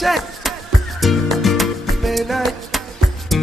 noche, pena y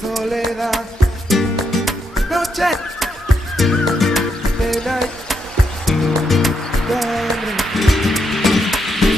soledad, noche, pena y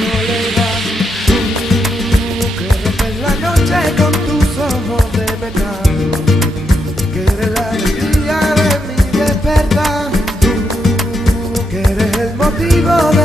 soledad, tú que rompes la noche con tus ojos de verdad, que eres la alegría de mi despertar, tú que eres el motivo